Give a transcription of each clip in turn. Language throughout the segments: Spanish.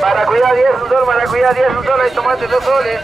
Maracuyá 10 un sol, maracuyá 10 un tomate 2 soles,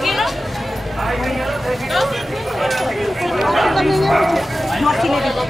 Mira. No, así le digo.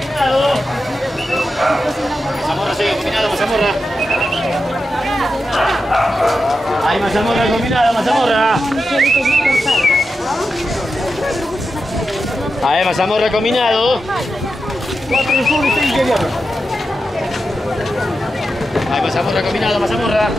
Hay mazamorra combinada, mazamorra. Ahí, mazamorra combinado. Ahí, mazamorra combinado, mazamorra.